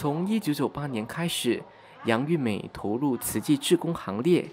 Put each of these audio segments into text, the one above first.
从一九九八年开始，杨玉美投入慈济志工行列，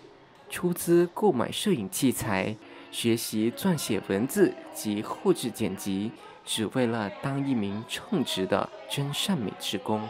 出资购买摄影器材，学习撰写文字及后置剪辑，只为了当一名称职的真善美志工。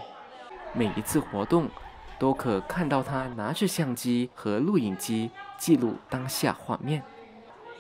每一次活动，都可看到他拿着相机和录影机记录当下画面。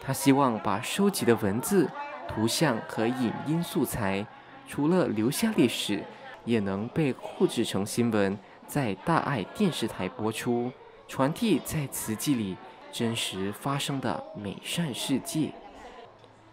他希望把收集的文字、图像和影音素材，除了留下历史，也能被复制成新闻，在大爱电视台播出，传递在瓷器里真实发生的美善世界。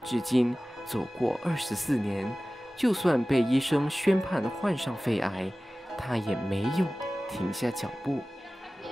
至今走过二十四年，就算被医生宣判患上肺癌，他也没有停下脚步。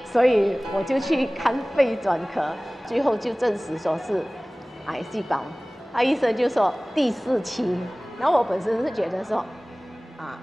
所以我就去看肺专科，最后就证实说是。癌细胞，他医生就说第四期，然后我本身是觉得说，啊，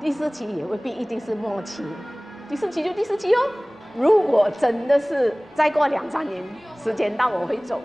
第四期也未必一定是末期，第四期就第四期哦。如果真的是再过两三年时间到我会走，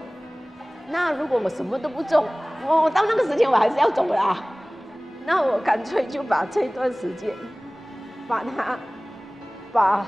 那如果我什么都不做，我到那个时间我还是要走的啊。那我干脆就把这段时间，把它，把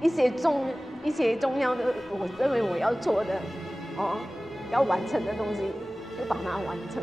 一些重一些重要的，我认为我要做的，哦。要完成的东西，就把它完成。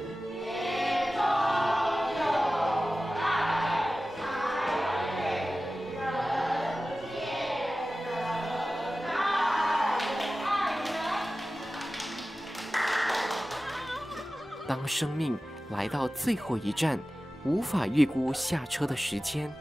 当生命来到最后一站，无法预估下车的时间，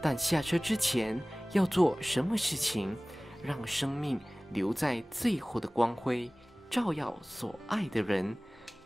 但下车之前要做什么事情，让生命留在最后的光辉？照耀所爱的人，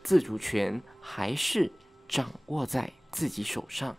自主权还是掌握在自己手上。